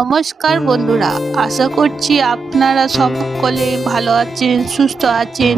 নমস্কার বন্ধুরা, আশা করছি আপনারা সকলে ভালো আছেন, সুস্থ আছেন।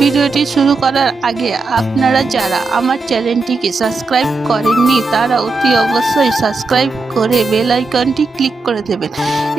ভিডিওটি শুরু করার আগে আপনারা যারা আমার চ্যানেলটিকে সাবস্ক্রাইব করেননি, তারা অতি অবশ্যই সাবস্ক্রাইব করে বেল আইকনটি ক্লিক করে দেবেন।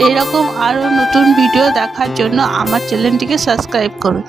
এরকম আরও নতুন ভিডিও দেখার জন্য আমার চ্যানেলটিকে সাবস্ক্রাইব করুন।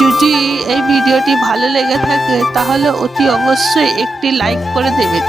যদি এই ভিডিওটি ভালো লেগে থাকে, তাহলে অতি অবশ্যই একটি লাইক করে দেবেন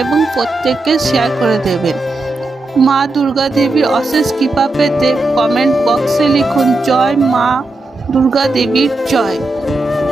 এবং প্রত্যেককে শেয়ার করে দেবেন। মা দুর্গা দেবীর অশেষ কৃপা পেতে কমেন্ট বক্সে লিখুন, জয় মা দুর্গা দেবীর জয়।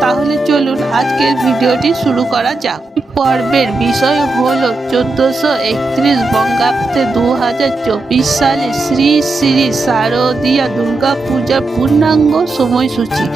তাহলে চলুন আজকের ভিডিওটি শুরু করা যাক। পর্বের বিষয় হল চোদ্দোশো একত্রিশ বঙ্গাব্দে দু হাজার চব্বিশ সালে শ্রী শ্রী শারদীয়া দুর্গা পূজার পূর্ণাঙ্গ সময়সূচি।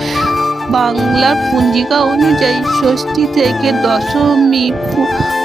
বাংলার পঞ্জিকা অনুযায়ী ষষ্ঠী থেকে দশমী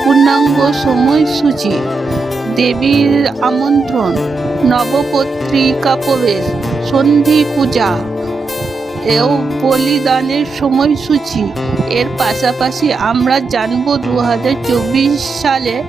পূর্ণাঙ্গ সময়সূচি। দেবীর আমন্ত্রণ নবপত্রিকা প্রবেশ সন্ধি পূজা। এও বলিদানের সময়সূচি। এর পাশাপাশি আমরা জানব দু হাজার চব্বিশ সালে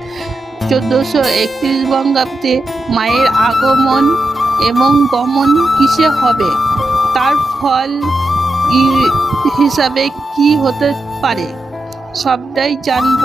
চোদ্দোশো একত্রিশ বঙ্গাব্দে মায়ের আগমন এবং গমন কিসে হবে? তার ফল হিসাবে কি হতে পারে? সবটাই জানব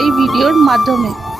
এই ভিডিওর মাধ্যমে।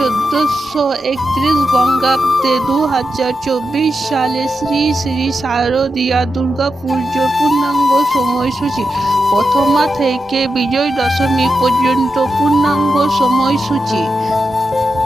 চোদ্দোশো একত্রিশ বঙ্গাব্দে দু হাজার চব্বিশ সালে শ্রী শ্রী শারদীয়া দুর্গা পুজোর পূর্ণাঙ্গ সময়সূচি। প্রথমা থেকে বিজয় দশমী পর্যন্ত পূর্ণাঙ্গ সময়সূচি।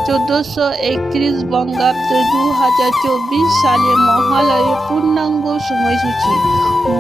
চোদ্দোশো একত্রিশ বঙ্গাব্দে দু হাজার চব্বিশ সালে মহালয়ে পূর্ণাঙ্গ সময়সূচি।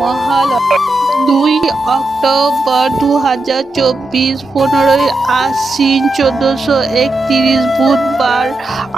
মহালয় দুই অক্টোবর দু হাজার চব্বিশ, পনেরোই আশ্বিন, চোদ্দোশো একত্রিশ বুধবার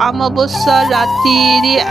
আমাবস্যা রাত্রি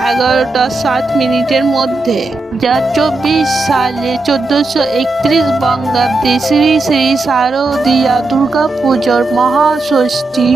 এগারোটা সাত মিনিটের মধ্যে। যা চব্বিশ সালে চোদ্দোশো একত্রিশ বঙ্গাব্দে শ্রী শ্রী শারদীয়া দুর্গা পুজোর মহাষষ্ঠী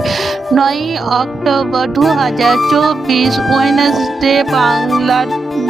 নয় অক্টোবর দু হাজার চব্বিশ ওয়েনেসডে বাংলার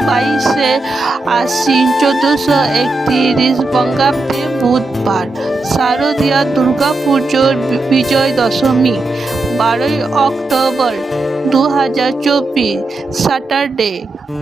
বাইশে আশ্বিন চোদ্দোশো একত্রিশ বঙ্গাব্দে বুধবার শারদীয়া দুর্গা পুজোর বিজয় দশমী, বারোই অক্টোবর দু হাজার চব্বিশ স্যাটারডে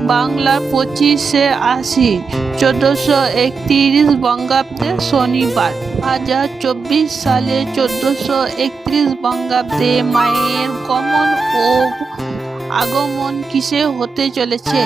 বাংলার পঁচিশে আশি চোদ্দোশো একত্রিশ বঙ্গাব্দে শনিবার দু হাজার চব্বিশ সালে চোদ্দোশো একত্রিশ বঙ্গাব্দে মায়ের গমন ও আগমন কিসে হতে চলেছে?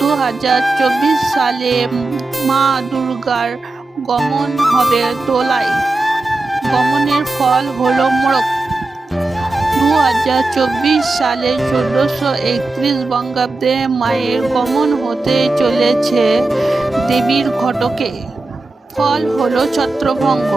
দু হাজার চব্বিশ সালে মা দুর্গার গমন হবে দোলাই গমনের ফল হলো মোড়ক। দু হাজার চব্বিশ সালে চোদ্দোশো একত্রিশ বঙ্গাব্দে মায়ের গমন হতে চলেছে দেবীর ঘটকে। ফল হলো ছত্রভঙ্গ।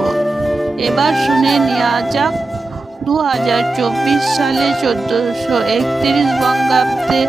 এবার শুনে নেওয়া যাক। দু হাজার চব্বিশ সালে চোদ্দোশো একত্রিশ বঙ্গাব্দে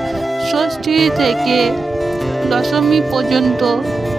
ষষ্ঠী থেকে দশমী পর্যন্ত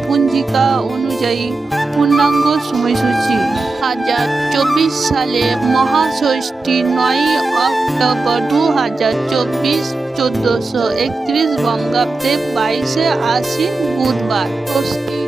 পঞ্জিকা অনুযায়ী পূর্ণাঙ্গ সময়সূচি। হাজার চব্বিশ সালে মহাষষ্ঠী নয় অক্টোবর দু হাজার চব্বিশ চোদ্দোশো একত্রিশ বঙ্গাব্দে বাইশে আশ্বিন বুধবার।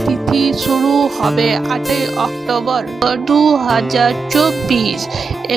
তিথি শুরু হবে আটই অক্টোবর দু হাজার চব্বিশ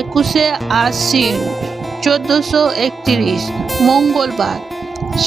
একুশে আশ্বিন চোদ্দোশো একত্রিশ। মঙ্গলবার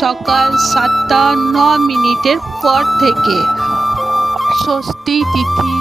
সকাল সাতটা ন মিনিটের পর থেকে। ষষ্ঠী তিথি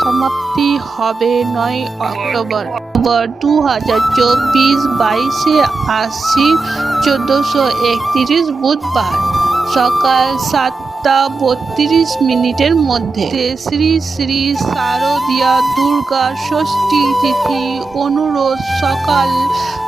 সমাপ্তি হবে নয় অক্টোবর। দু হাজার চব্বিশ বাইশে আশি চোদ্দোশো একত্রিশ বুধবার। সকাল সাতটা বত্রিশ মিনিটের মধ্যে। শ্রী শ্রী শারদীয়া দুর্গা ষষ্ঠী তিথি অনুরোধ সকাল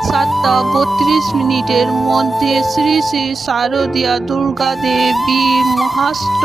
সাতটা বত্রিশ মিনিটের মধ্যে শ্রী শ্রী শারদীয়া দুর্গা দেবী মহাষ্ট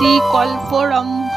দ্বিকল্পরম্ভ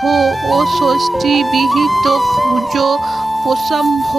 ও ষষ্ঠী বিহিত পুজো প্রসম্ভ।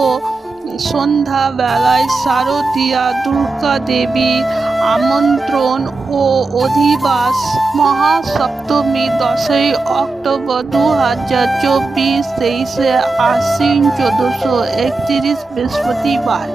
সন্ধ্যাবেলায় শারদীয়া দুর্গা দেবীর আমন্ত্রণ ও অধিবাস মহাসপ্তমী দশই অক্টোবর দু হাজার চব্বিশ তেইশে আশ্বিন চোদ্দশো একত্রিশ বৃহস্পতিবার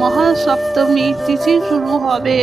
মহাসপ্তমী তিথি শুরু হবে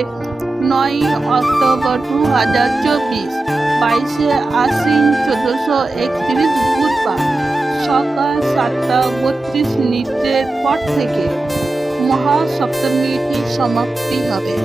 নয় অক্টোবর দু হাজার চব্বিশ বাইশে আশ্বিন চোদ্দশো একত্রিশ বুধবার সকাল সাতটা বত্রিশ মিনিটের পর থেকে মহাসপ্তমীটি সমাপ্তি হবে?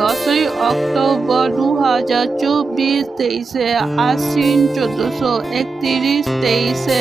দশই অক্টোবর দু হাজার চব্বিশ তেইশে আশ্বিন চোদ্দোশো একত্রিশ, তেইশে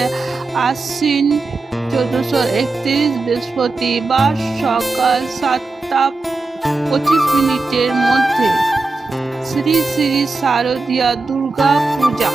আশ্বিন চোদ্দশো একত্রিশ বৃহস্পতিবার সকাল সাতটা পঁচিশ মিনিটের মধ্যে শ্রী শ্রী শারদীয়া দুর্গা পূজা।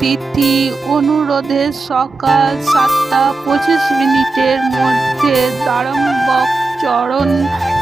তিথি অনুরোধে সকাল সাতটা পঁচিশ মিনিটের মধ্যে দারম্বক চরণ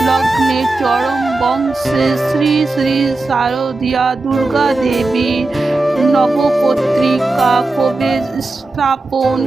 লগ্নে চরম বংশে শ্রী শ্রী শারদীয়া দুর্গা দেবী নবপত্রিকা প্রবেশ স্থাপন।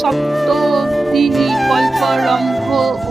সপ্তদিনী কল্পরম্ভ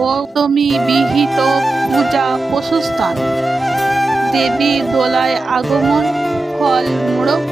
ও তমি বিহিত পূজা প্রশস্থান। দেবী দোলায় আগমন, ফল মোড়ক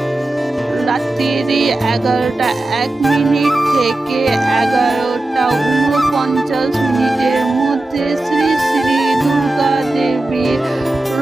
রাত্রি এগারোটা এক মিনিট থেকে এগারোটা উনপঞ্চাশ মিনিটের মধ্যে শ্রী শ্রী দুর্গা দেবীর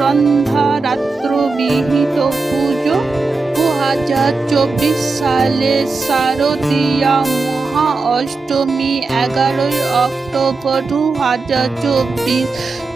রন্ধারাত্র বিহিত পুজো। দু হাজার চব্বিশ সালে শারদীয়া মহা অষ্টমী এগারোই অক্টোবর দু হাজার চব্বিশ,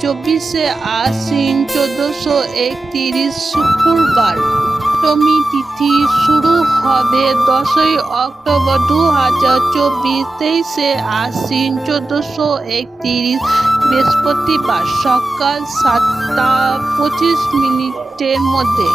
চব্বিশে আশ্বিন চোদ্দোশো একত্রিশ শুক্রবার। অষ্টমী তিথি শুরু হবে দশই অক্টোবর দু হাজার চব্বিশ তেইশে আশ্বিন চোদ্দোশো একত্রিশ, বৃহস্পতিবার সকাল সাতটা পঁচিশ মিনিটের মধ্যে।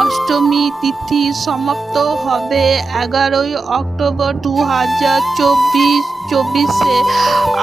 অষ্টমী তিথি সমাপ্ত হবে এগারোই অক্টোবর দু হাজার চব্বিশ চব্বিশে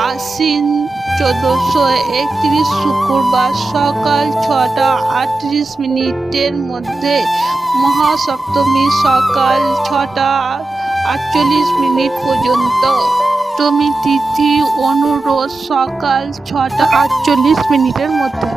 আশ্বিন চোদ্দোশো একত্রিশ শুক্রবার সকাল ছটা আটত্রিশ মিনিটের মধ্যে মহাসপ্তমী সকাল ছটা আটচল্লিশ মিনিট পর্যন্ত। অষ্টমী তিথি অনুরোধ সকাল ছটা আটচল্লিশ মিনিটের মধ্যে।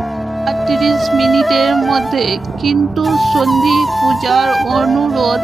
আটত্রিশ মিনিটের মধ্যে। কিন্তু সন্ধি পূজার অনুরোধ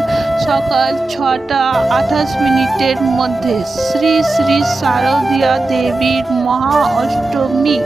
সকাল ছটা আঠাশ মিনিটের মধ্যে। শ্রী শ্রী শারদীয়া দেবীর মহা অষ্টমী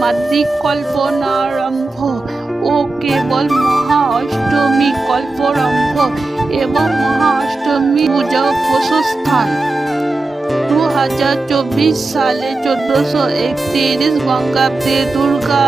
মাদ্রিক কল্পনারম্ভ ও কেবল মহা অষ্টমী কল্পরম্ভ এবং মহা অষ্টমী পূজা প্রশস্থান। হাজার চব্বিশ সালে চোদ্দোশো একত্রিশ বঙ্গাব্দে দুর্গা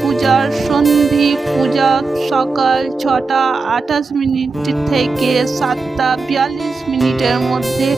পূজার সন্ধি পূজা সকাল ছটা আঠাশ মিনিট থেকে সাতটা বিয়াল্লিশ মিনিটের মধ্যে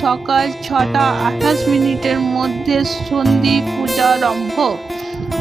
সকাল ছটা আঠাশ মিনিটের মধ্যে সন্ধি পূজারম্ভ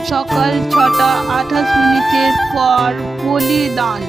সকাল ছটা আঠাশ মিনিটের পর বলিদান।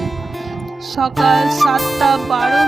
সকাল সাতটা বারো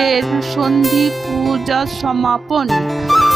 মিনিটের সন্ধি পূজা সমাপন।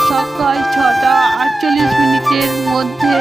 সকাল ছটা আটচল্লিশ মিনিটের মধ্যে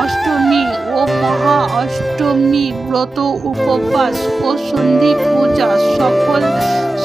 অষ্টমী ও মহা অষ্টমী ব্রত উপবাস ও সন্ধি পূজা। সকল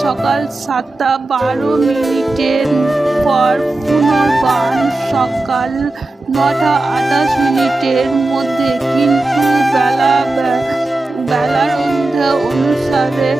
সকাল সাতটা বারো মিনিটের পর পুনর্বান সকাল নটা আঠাশ মিনিটের মধ্যে কিন্তু বেলা বেলার মধ্যে অনুসারে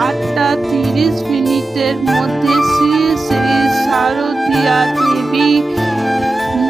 আটটা তিরিশ মিনিটের মধ্যে শ্রী শ্রী শারদীয়া দেবী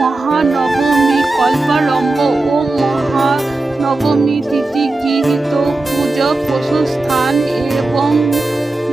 মহানবমী কল্পারম্ভ ও মহানবমী তিথি গৃহীত পুজো প্রশস্থান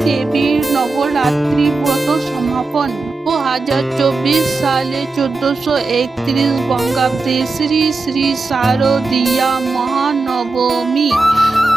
দেবীর নবরাত্রি ব্রত সমাপন। দু হাজার চব্বিশ সালে চোদ্দোশো একত্রিশ বঙ্গাব্দে শ্রী শ্রী শারদীয়া মহানবমী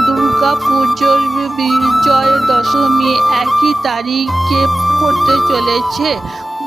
দুর্গা পুজোর বিজয় দশমী একই তারিখে পড়তে চলেছে।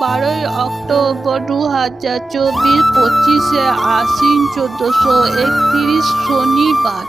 বারোই অক্টোবর দু হাজার চব্বিশ পঁচিশে আশ্বিন চোদ্দোশো একত্রিশ শনিবার।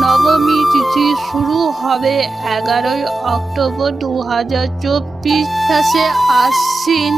নবমী তিথি শুরু হবে এগারোই অক্টোবর দু হাজার চব্বিশ। সাতাশে আশ্বিন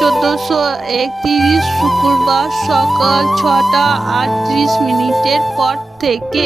চোদ্দোশো একত্রিশ শুক্রবার সকাল ছটা আটত্রিশ মিনিটের পর থেকে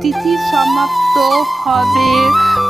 তিথি সমাপ্ত হবে।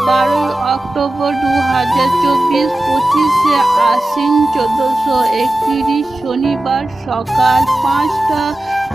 বারোই অক্টোবর দু হাজার চব্বিশ পঁচিশে আশ্বিন চোদ্দোশো একত্রিশ শনিবার সকাল পাঁচটা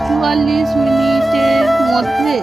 চুয়াল্লিশ মিনিটের মধ্যে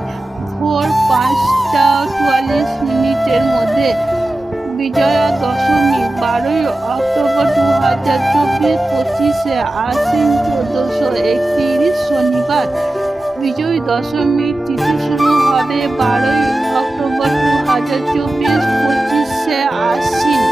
ভোর পাঁচটা চুয়াল্লিশ মিনিটের মধ্যে বিজয়া দশমী, বারোই অক্টোবর দু হাজার চব্বিশ, পঁচিশে আশ্বিন চোদ্দোশো একত্রিশ শনিবার বিজয় দশমীর তিথি শুরু হবে বারোই অক্টোবর দু হাজার চব্বিশ, পঁচিশে আশ্বিন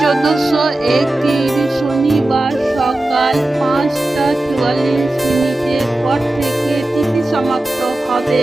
চোদ্দোশো একত্রিশ শনিবার সকাল পাঁচটা চুয়াল্লিশ মিনিটের পর থেকে তিথি সমাপ্ত হবে।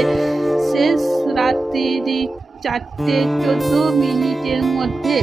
শেষ রাত্রি চারটে চোদ্দ মিনিটের মধ্যে।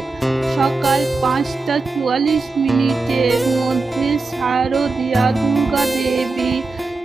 সকাল পাঁচটা চুয়াল্লিশ মিনিটের মধ্যে শারদীয়া দুর্গা দেবী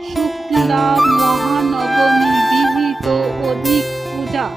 শুক্লা মহানবমী বিহিত অধিক পূজা।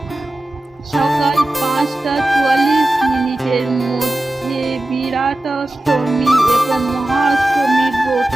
সকাল পাঁচটা চুয়াল্লিশ মিনিটের মধ্যে বিরাটাষ্টমী এবং মহাষ্টমী ব্রত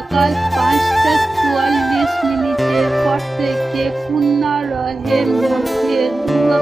সকাল পাঁচটা চুয়াল্লিশ মিনিটের পর থেকে পুণ্যারহের মধ্যে দুর্গা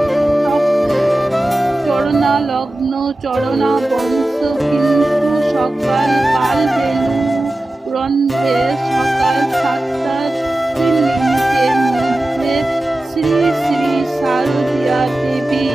চরণা বংশ কিন্তু সকাল কাল বেনু রন্ধে সকাল সাতটা তিন মিনিটের মধ্যে শ্রী শ্রী শারদীয়া দেবী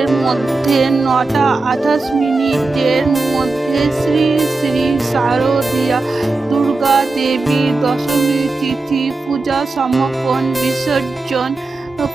অনুরোধের মধ্যে নটা আঠাশ মিনিটের মধ্যে শ্রী শ্রী শারদীয়া দুর্গা দেবীর দশমী তিথি পূজা সমাপন বিসর্জন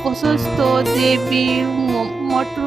প্রশস্ত দেবীর ম- মঠ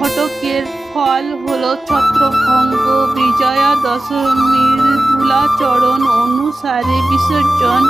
ঘটকের ফল হলো ছত্রভঙ্গ বিজয়া দশমীর তুলাচরণ অনুসারে বিসর্জন।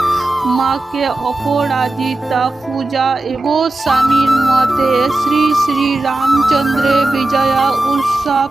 মাকে অপরাজিতা পূজা এবং স্বামীর মতে শ্রী শ্রী রামচন্দ্রের বিজয়া উৎসব।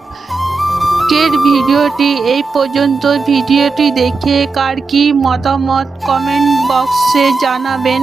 আজকের ভিডিওটি এই পর্যন্ত। ভিডিওটি দেখে কার কি মতামত কমেন্ট বক্সে জানাবেন।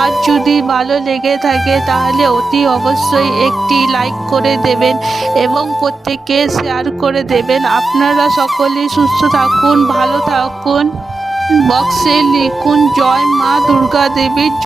আর যদি ভালো লেগে থাকে তাহলে অতি অবশ্যই একটি লাইক করে দেবেন এবং প্রত্যেককে শেয়ার করে দেবেন। আপনারা সকলেই সুস্থ থাকুন, ভালো থাকুন। বক্সে লিখুন, জয় মা দুর্গা দেবীর